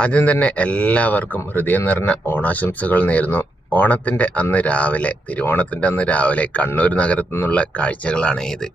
ആദ്യം തന്നെ എല്ലാവർക്കും ഹൃദയം നിറഞ്ഞ ഓണാശംസകൾ നേരുന്നു. ഓണത്തിന്റെ അന്ന് രാവിലെ തിരുവോണത്തിന്റെ അന്ന് രാവിലെ കണ്ണൂർ നഗരത്തു നിന്നുള്ള കാഴ്ചകളാണ് ഇത്.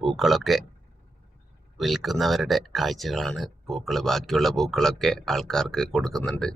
പൂക്കളൊക്കെ വിൽക്കുന്നവരുടെ കാഴ്ചകളാണ് പൂക്കൾ ബാക്കിയുള്ള പൂക്കളൊക്കെ ആൾക്കാർക്ക് കൊടുക്കുന്നുണ്ട്.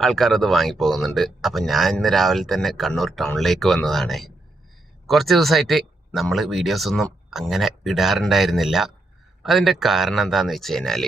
ആൾക്കാർ അത് വാങ്ങിപ്പോകുന്നുണ്ട്. അപ്പം ഞാൻ ഇന്ന് രാവിലെ തന്നെ കണ്ണൂർ ടൗണിലേക്ക് വന്നതാണ്. കുറച്ച് ദിവസമായിട്ട് നമ്മൾ വീഡിയോസൊന്നും അങ്ങനെ ഇടാറുണ്ടായിരുന്നില്ല. അതിന്റെ കാരണം എന്താണെന്ന് വെച്ച് കഴിഞ്ഞാൽ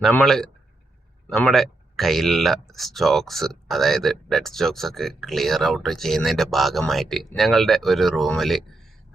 നമ്മൾ നമ്മുടെ കയ്യിലുള്ള സ്റ്റോക്സ് അതായത് ഡെഡ് സ്റ്റോക്സ് ഒക്കെ ക്ലിയർ ഔട്ട് ചെയ്യുന്നതിന്റെ ഭാഗമായിട്ട് ഞങ്ങളുടെ ഒരു റൂമിൽ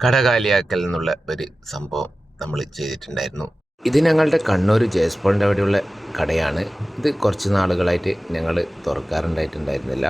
കടകാലിയാക്കൽ എന്നുള്ള ഒരു സംഭവം നമ്മൾ ചെയ്തിട്ടുണ്ടായിരുന്നു. ഇത് ഞങ്ങളുടെ കണ്ണൂർ ജയസ്പോളിന്റെ അവിടെയുള്ള കടയാണ്. ഇത് കുറച്ച് നാളുകളായിട്ട് ഞങ്ങൾ തുറക്കാറുണ്ടായിട്ടുണ്ടായിരുന്നില്ല.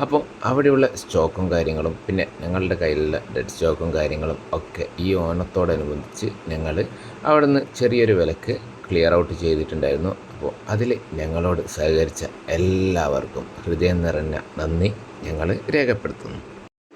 അപ്പോൾ അവിടെയുള്ള സ്റ്റോക്കും കാര്യങ്ങളും പിന്നെ ഞങ്ങളുടെ കയ്യിലുള്ള ഡെഡ് സ്റ്റോക്കും കാര്യങ്ങളും ഒക്കെ ഈ ഓണത്തോടനുബന്ധിച്ച് ഞങ്ങൾ അവിടെ നിന്ന് ചെറിയൊരു വിലക്ക് ക്ലിയർ ഔട്ട് ചെയ്തിട്ടുണ്ടായിരുന്നു. അപ്പോൾ അതിൽ ഞങ്ങളോട് സഹകരിച്ച എല്ലാവർക്കും ഹൃദയം നിറഞ്ഞ നന്ദി ഞങ്ങൾ രേഖപ്പെടുത്തുന്നു.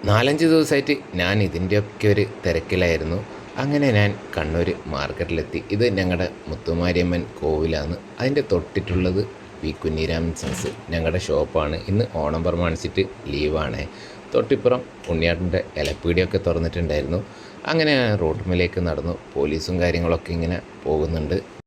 നാലഞ്ച് ദിവസമായിട്ട് ഞാൻ ഇതിന്റെയൊക്കെ ഒരു തിരക്കിലായിരുന്നു. അങ്ങനെ ഞാൻ കണ്ണൂർ മാർക്കറ്റിലെത്തി. ഇത് ഞങ്ങളുടെ മുത്തുമാരിയമ്മൻ കോവിലാണ്. അതിന്റെ തൊട്ടിട്ടുള്ളത് വി കുഞ്ഞിരാമൻ സൺസ് ഞങ്ങളുടെ ഷോപ്പാണ് ഇന്ന് ഓണം പ്രമാണിച്ചിട്ട് ലീവാണ്. തൊട്ടിപ്പുറം ഉണ്ണിയാട്ടിന്റെ ഇലപ്പീടിയൊക്കെ തുറന്നിട്ടുണ്ടായിരുന്നു. അങ്ങനെ ഞാൻ റോഡ്മിലേക്ക് നടന്നു. പോലീസും കാര്യങ്ങളൊക്കെ ഇങ്ങനെ പോകുന്നുണ്ട്.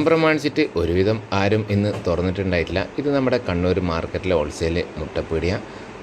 ഓണം പ്രമാണിച്ചിട്ട് ഒരുവിധം ആരും ഇന്ന് തുറന്നിട്ടുണ്ടായിട്ടില്ല. ഇത് നമ്മുടെ കണ്ണൂർ മാർക്കറ്റിലെ ഹോൾസെയിൽ മുട്ടപ്പീടിയ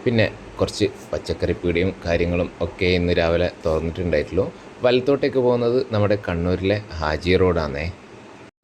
പിന്നെ കുറച്ച് പച്ചക്കറി പീടിയും കാര്യങ്ങളും ഒക്കെ ഇന്ന് രാവിലെ തുറന്നിട്ടുണ്ടായിട്ടുള്ളൂ. വലത്തോട്ടേക്ക് പോകുന്നത് നമ്മുടെ കണ്ണൂരിലെ ഹാജി റോഡാണേ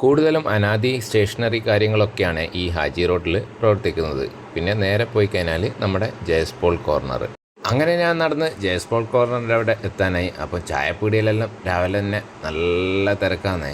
കൂടുതലും അനാദി സ്റ്റേഷനറി കാര്യങ്ങളൊക്കെയാണ് ഈ ഹാജി റോഡിൽ പ്രവർത്തിക്കുന്നത്. പിന്നെ നേരെ പോയി കഴിഞ്ഞാൽ നമ്മുടെ ജയസ്പോൾ കോർണർ അങ്ങനെ ഞാൻ നടന്ന് ജയസ്പോൾ കോർണറിന്റെ അവിടെ എത്താനായി. അപ്പോൾ ചായപ്പീടിയിലെല്ലാം രാവിലെ തന്നെ നല്ല തിരക്കാന്നേ.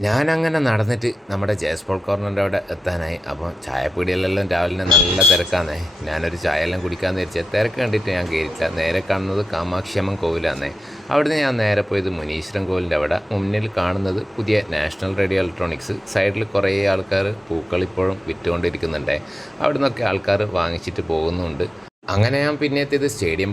ഞാൻ അങ്ങനെ നടന്നിട്ട് നമ്മുടെ ജയസ്പോൾ കോർണറിന്റെ അവിടെ എത്താനായി. അപ്പോൾ ചായപ്പീടിയിലെല്ലാം രാവിലെ നല്ല തിരക്കാന്നേ. ഞാനൊരു ചായ എല്ലാം കുടിക്കാമെന്ന് വിചാരിച്ച തിരക്ക് കണ്ടിട്ട് ഞാൻ കയറിയില്ല നേരെ കാണുന്നത് കാമാക്ഷിയമ്മൻ കോവിലാന്നേ. അവിടുന്ന് ഞാൻ നേരെ പോയത് മുനീശ്വരൻ കോവിലിന്റെ അവിടെ. മുന്നിൽ കാണുന്നത് പുതിയ നാഷണൽ റേഡിയോ ഇലക്ട്രോണിക്സ്. സൈഡിൽ കുറേ ആൾക്കാർ പൂക്കൾ ഇപ്പോഴും വിറ്റുകൊണ്ടിരിക്കുന്നുണ്ടേ. അവിടെ നിന്നൊക്കെ ആൾക്കാർ വാങ്ങിച്ചിട്ട് പോകുന്നുണ്ട്. അങ്ങനെ ഞാൻ പിന്നെ എത്തിയത് സ്റ്റേഡിയം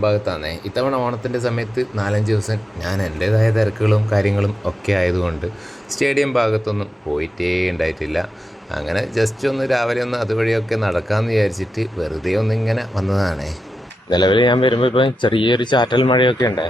ഭാഗത്താണ്. ഇത്തവണ ഓണത്തിന്റെ സമയത്ത് നാലഞ്ച് ദിവസം ഞാൻ എന്റേതായ തിരക്കുകളും കാര്യങ്ങളും ഒക്കെ ആയതുകൊണ്ട് സ്റ്റേഡിയം ഭാഗത്തൊന്നും പോയിട്ടേ ഉണ്ടായിട്ടില്ല. അങ്ങനെ ജസ്റ്റ് ഒന്ന് രാവിലെ ഒന്ന് അതുവഴിയൊക്കെ നടക്കാമെന്ന് വിചാരിച്ചിട്ട് വെറുതെ ഒന്നിങ്ങനെ വന്നതാണ്. നിലവിൽ ഞാൻ വരുമ്പോൾ ഇപ്പം ചെറിയൊരു ചാറ്റൽ മഴയൊക്കെ ഉണ്ട്.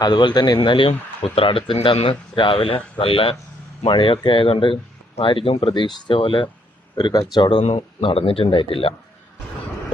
അതുപോലെ തന്നെ ഇന്നലെയും ഉത്രാടത്തിന്റെ അന്ന് രാവിലെ നല്ല മഴയൊക്കെ ആയതുകൊണ്ട് ആയിരിക്കും പ്രതീക്ഷിച്ച പോലെ ഒരു കച്ചവടമൊന്നും നടന്നിട്ടുണ്ടായിട്ടില്ല.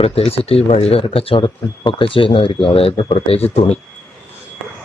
പ്രത്യേകിച്ചിട്ട് ഈ വഴിയോര കച്ചവടം ഒക്കെ ചെയ്യുന്നവർക്കും അതായത് പ്രത്യേകിച്ച് തുണി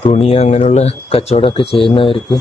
തുണി അങ്ങനെയുള്ള കച്ചവടമൊക്കെ ചെയ്യുന്നവർക്ക്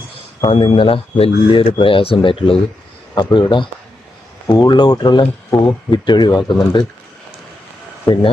ആണ് ഇന്നലെ വലിയൊരു പ്രയാസം ഉണ്ടായിട്ടുള്ളത്. അപ്പോൾ ഇവിടെ പൂവുള്ള കൂട്ടുള്ള പൂ വിറ്റൊഴിവാക്കുന്നുണ്ട് പിന്നെ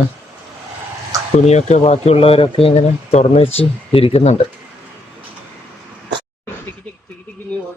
തുണിയൊക്കെ ബാക്കിയുള്ളവരൊക്കെ ഇങ്ങനെ തുറന്നു വെച്ച് ഇരിക്കുന്നുണ്ട്.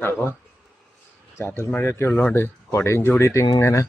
അപ്പോൾ ചാറ്റൽ മഴയൊക്കെ ഉള്ളതുകൊണ്ട് കൊടയും ചൂടിയിട്ട് ഇങ്ങനെ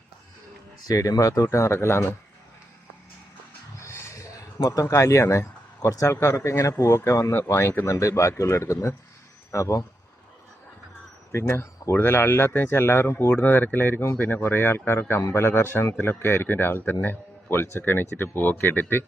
സ്റ്റേഡിയം ഭാഗത്തോട്ട് നടക്കലാണ് മൊത്തം കാലിയാണ്. കുറച്ച് ആൾക്കാരൊക്കെ ഇങ്ങനെ പൂവൊക്കെ വന്ന് വാങ്ങിക്കുന്നുണ്ട് ബാക്കിയുള്ള എടുക്കുന്നത് അപ്പോൾ പിന്നെ കൂടുതൽ ആളില്ലാത്തതെന്ന് വെച്ചാൽ എല്ലാവരും കൂടുന്ന തിരക്കിലായിരിക്കും. പിന്നെ കുറേ ആൾക്കാരൊക്കെ അമ്പല ദർശനത്തിലൊക്കെ ആയിരിക്കും രാവിലെ തന്നെ പൊളിച്ചൊക്കെ എണീച്ചിട്ട് പൂവൊക്കെ ഇട്ടിട്ട്.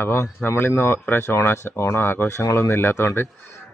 അപ്പോൾ നമ്മളിന്ന് പ്രാവശ്യം ഓണാശ ഓണം ആഘോഷങ്ങളൊന്നും ഇല്ലാത്തതുകൊണ്ട്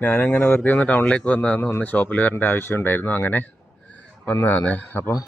ഞാനങ്ങനെ വെറുതെ ഒന്ന് ടൗണിലേക്ക് വന്നതാണ് ഒന്ന് ഷോപ്പിൽ വരേണ്ട ആവശ്യം ഉണ്ടായിരുന്നു അങ്ങനെ വന്നതാണ് അപ്പോൾ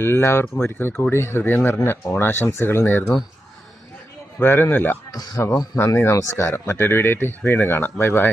എല്ലാവർക്കും ഒരിക്കൽ കൂടി ഹൃദയം നിറഞ്ഞ ഓണാശംസകൾ നേരുന്നു. വേറെ ഒന്നുമില്ല അപ്പോൾ നന്ദി നമസ്കാരം. മറ്റൊരു വീഡിയോ ആയിട്ട് വീണ്ടും കാണാം. Bye bye.